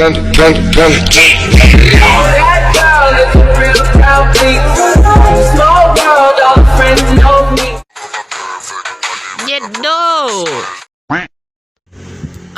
Panda, panda, panda. That girl is a real town freak. Small world, all the friends know me. เย็ดโด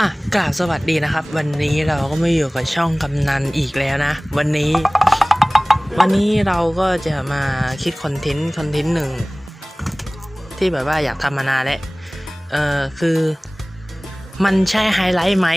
อะกราบสวัสดีนะครับ วันนี้เราก็มาอยู่กับช่องกำนันอีกแล้วนะ วันนี้ วันนี้เราก็จะมาคิดคอนเทนต์คอนเทนต์หนึ่งที่แบบว่าอยากทำมานานแล้วเออคือ มันใช่ไฮไลท์ไหม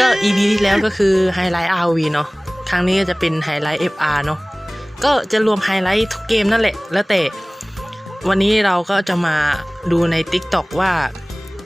ก็ EP ที่แล้วก็คือไฮไลท์ RV เนาะ ครั้งนี้ก็จะเป็นไฮไลท์ FR เนาะ ก็จะรวมไฮไลท์ทุกเกมนั่นแหละ แล้วแต่ วันนี้เราก็จะมาดูใน TikTok ว่า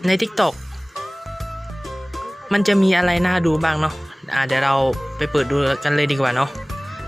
ใน TikTok มันจะมีอะไรน่าดูบ้างเนาะอ่าเดี๋ยวเราไปเปิดดูกันเลยดีกว่าเนาะ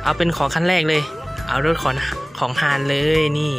เอาเป็นของขั้นแรกเลย เอารถของของฮานเลยนี่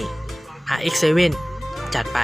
RX7 จัดไป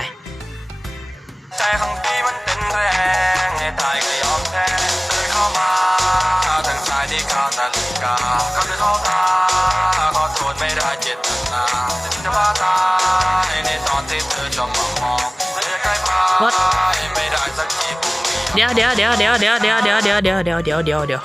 ใจของพี่มันเป็นแรง ให้ตายก็ยอมแพ้เดินเข้ามาข้าวทางซ้ายที่ข้าวนาฬิกาเขาจะเข้าตาขอโทษไม่ได้เจตนาฉันจะบ้าตายในตอนที่เธอจ้องมามองเธอใกล้ไปไม่ได้สักทีบุรีเดี๋ยวเดี๋ยวเดี๋ยวเดี๋ยวเดี๋ยวเดี๋ยวเดี๋ยวเดี๋ยวเดี๋ยวเดี๋ยวเดี๋ยวเดี๋ยวเดี๋ยว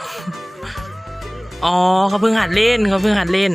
อ๋อเขาเพิ่งหัดเล่นเขาเพิ่งหัดเล่น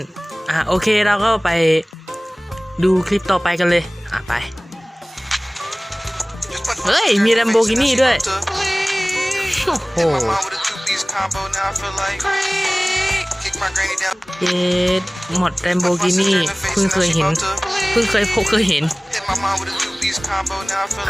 อะโอเคเราก็ไปดูคลิปต่อไปกันเลย อะไป เฮ้ย มี Lamborghini ด้วย โอ้โหเย็ดหมด Lamborghini เพิ่งเคยเห็น เพิ่งเคยพบเคยเห็น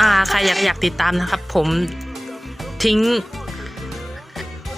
อ่า ใครอยากอยากติดตามนะครับ ผมทิ้ง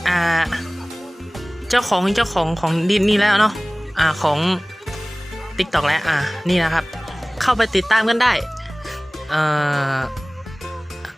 อ่า เจ้าของเจ้าของของดินนี่แล้วเนาะ อ่าของ t ิ k t o k แล้ว อ่า นี่นะครับ เข้าไปติดตามกันได้ เอ่อ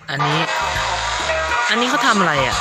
อันนี้ อันนี้เขาทำอะไรอะ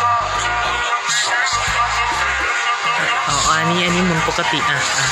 อ๋ออันนี้อันนี้หมุนปกติอะอะ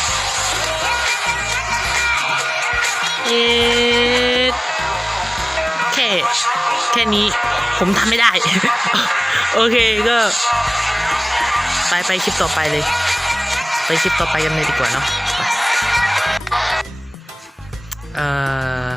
เอ๊ะแค่แค่นี้ผมทำไม่ได้ โอเคก็ ไปไปคลิปต่อไปเลย ไปคลิปต่อไปกันเลยดีกว่าเนาะเอ่อ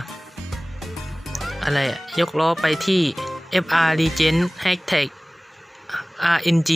อะไรอะยกล้อไปที่ FR Legend Hashtag RNG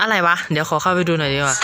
อะไรวะ เดี๋ยวขอเข้าไปดูหน่อยดีกว่า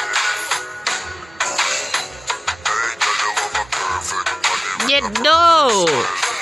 เย็ดโด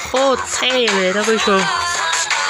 โคตรเท่เลยท่านผู้ชม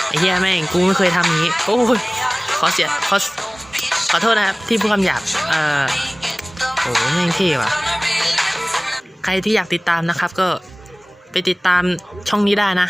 ไอ้เหี้ยแม่งกูไม่เคยทำอย่างนี้ โอ้ย ขอเสีย ขอ ขอโทษนะครับ ที่พูดคำหยาบ เอ่อ โอ้แม่งเท่ว่ะ ใครที่อยากติดตามนะครับก็ไปติดตามช่องนี้ได้นะ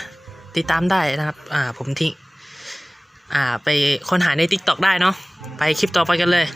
ติดตามได้นะครับอ่าผมทิ้งอ่าไปค้นหาใน t ิ k t o k ได้เนาะไปคลิปต่อไปกันเลย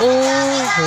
โอ้โห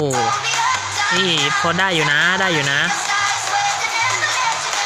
นี่พอได้อยู่นะ ได้อยู่นะ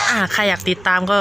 อ่า ใครอยากติดตามก็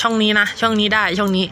ช่องนี้นะ ช่องนี้ได้ช่องนี้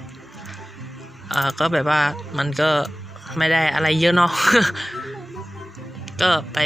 อ่าก็แบบว่ามันก็ไม่ได้อะไรเยอะเนาะก็ไป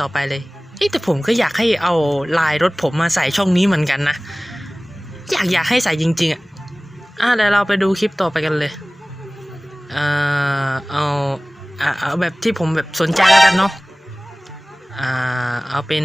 ต่อไปเลยเอ๊ะแต่ผมก็อยากให้เอาลายรถผมมาใส่ช่องนี้เหมือนกันนะ อยากอยากให้ใส่จริง ๆ อะอ่าเดี๋ยวเราไปดูคลิปต่อไปกันเลยเอ่อเอาอ่าเอาแบบที่ผมแบบสนใจแล้วกันเนาะอ่าเอาเป็น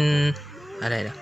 อะไรเดี๋ยว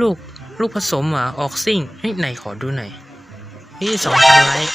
ลูก ลูกผสมอะออกซิ่งเฮ้ยไหนขอดูหน่อยนี่สองพันไลค์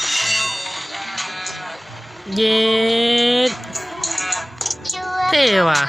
เย็ดเท่ว่ะ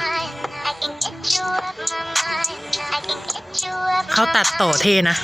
เขาตัดต่อเท่นะ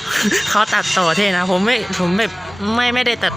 เขาตัดต่อเท่นะ ผมไม่ ผมแบบไม่ไม่ได้ตัด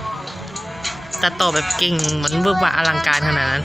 ตัดต่อแบบเก่งเหมือนเบิร์บอลังการขนาดนั้น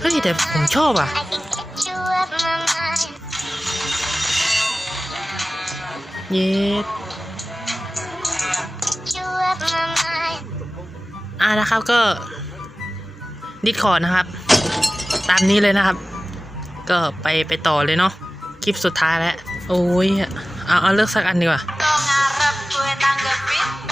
เฮ้ยแต่ผมชอบอะ เย็ดอ่านะครับก็ดิสคอร์นะครับ ตามนี้เลยนะครับ ก็ไปไปต่อเลยเนาะคลิปสุดท้ายแล้ว โอ้ยเอาเอาเลือกสักอันดีกว่า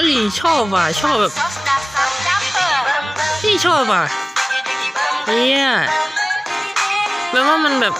อ้ยชอบว่ะชอบแบบพี่ชอบอะเนี่ยแปลว่ามันแบบ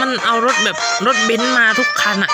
มันเอารถแบบรถเบนซ์มาทุกคันอะ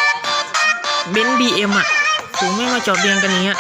เบนซ์บีเอ็มอะถูไม่มาจอดเรียงกันอย่างเงี้ย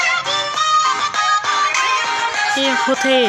เฮียโคตรเท่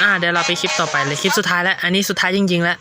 อ่าเดี๋ยวเราไปคลิปต่อไปเลยคลิปสุดท้ายแล้ว อันนี้สุดท้ายจริงๆแล้ว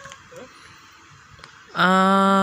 เออ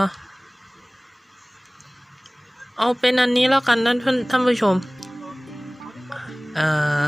เอาเป็นอันนี้แล้วกันนะท่านท่านผู้ชม เอ่อ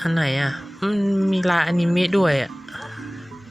อันไหนอะ มันมีลายอนิเมะด้วยอะ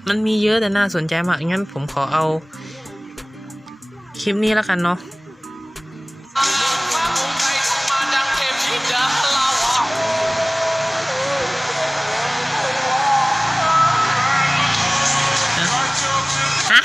มันมีเยอะแต่น่าสนใจมาก งั้นผมขอเอา คลิปนี้แล้วกันเนาะฮะ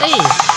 เอ้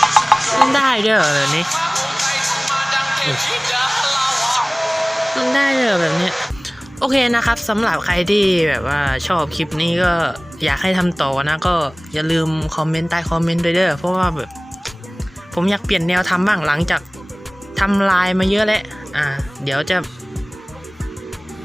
ได้ด้วยเหรอแบบนี้มันได้ด้วยเหรอแบบนี้ โอเคนะครับสำหรับใครที่แบบว่าชอบคลิปนี้ก็อยากให้ทำต่อนะก็อย่าลืมคอมเมนต์ใต้คอมเมนต์ด้วยเด้อเพราะว่าแบบผมอยากเปลี่ยนแนวทำบ้างหลังจากทำลายมาเยอะแล้วอ่า เดี๋ยวจะ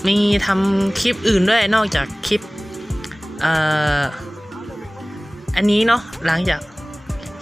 มีทำคลิปอื่นด้วยนอกจากคลิปเอ่ออันนี้เนาะหลังจาก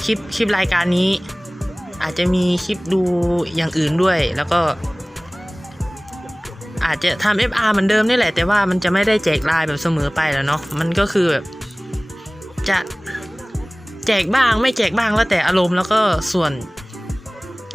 คลิปคลิปรายการนี้ อาจจะมีคลิปดูอย่างอื่นด้วย แล้วก็ อาจจะทำ FR เหมือนเดิมนี่แหละ แต่ว่ามันจะไม่ได้แจกไลายแบบเสมอไปแล้วเนาะมันก็คือแบบจะแจกบ้างไม่แจกบ้างแล้วแต่อารมณ์แล้วก็ส่วน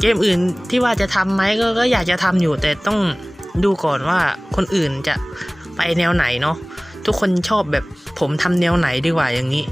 เกมอื่นที่ว่าจะทำไหมก็ก็อยากจะทำอยู่ แต่ต้องดูก่อนว่าคนอื่นจะไปแนวไหนเนาะทุกคนชอบแบบผมทำแนวไหนดีกว่าอย่างนี้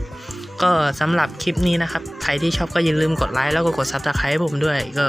ก็สำหรับคลิปนี้นะครับ ใครที่ชอบก็อย่าลืมกดไลค์แล้วก็กดซับสไครต์ผมด้วยก็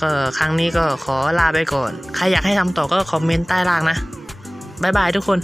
ก็ครั้งนี้ก็ขอลาไปก่อน ใครอยากให้ทำต่อก็คอมเมนต์ใต้ล่างนะบายบายทุกคน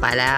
ไปแล้ว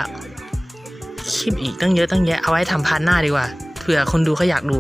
คลิปอีกตั้งเยอะตั้งแยะเอาไว้ทำพาร์ทหน้าดีกว่าเผื่อคนดูเขาอยากดู